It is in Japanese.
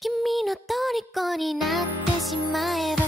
君の虜になってしまえば